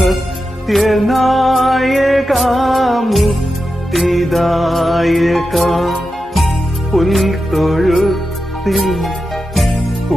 സത്യനായക മുക്തിദായക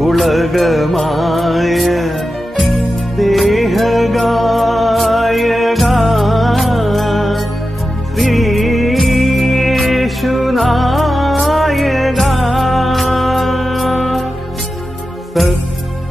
ഉളകമായ ദേഹഗായക ശ്രീയേശുനായക.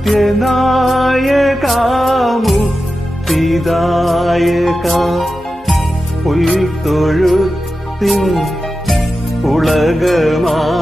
സത്യനായക മുക്തിദായക പുൽത്തൊഴുത്തിൻ ഉളകമായ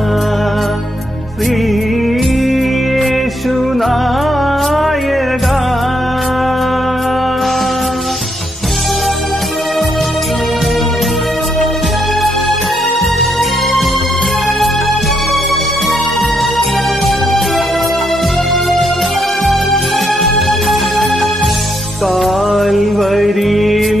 കാൽവരിയിൽ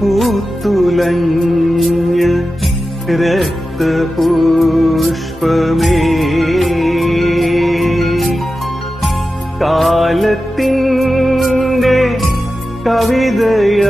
പൂത്തുലഞ്ഞ് രക്തപുഷ്പമേ. കാലത്തിന്റെ കവിതയായ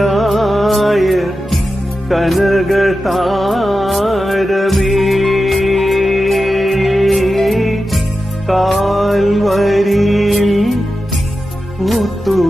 കനകതാരമേ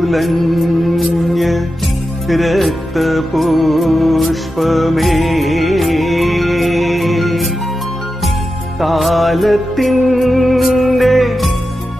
പൂത്തുലഞ്ഞ് രക്തപുഷ്പമേ. കാലത്തിന്റെ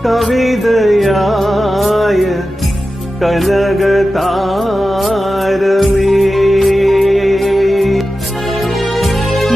കവിതയായ കനകതാരമേ.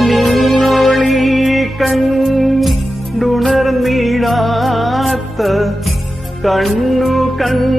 നിന്നൊളി കണ്ടുണർന്നിടാത്ത കണ്ണു കണ്ണാണോ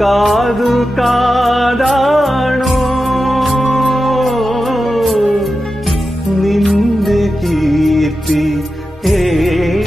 കാതു കാതാണോ? നിന്റെ കീർത്തി കേട്ടിടാത്ത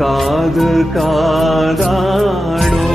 കാതു കാതാണോ?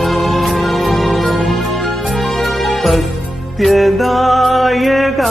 സത്യദായക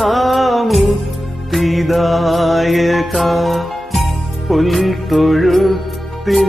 മുക്തിദായക പുൽത്തൊഴുത്തിൻ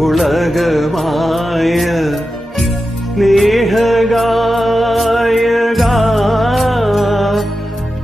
ഉളകമായ സ്നേഹഗായക.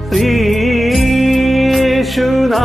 ശ്രീയേശുനാ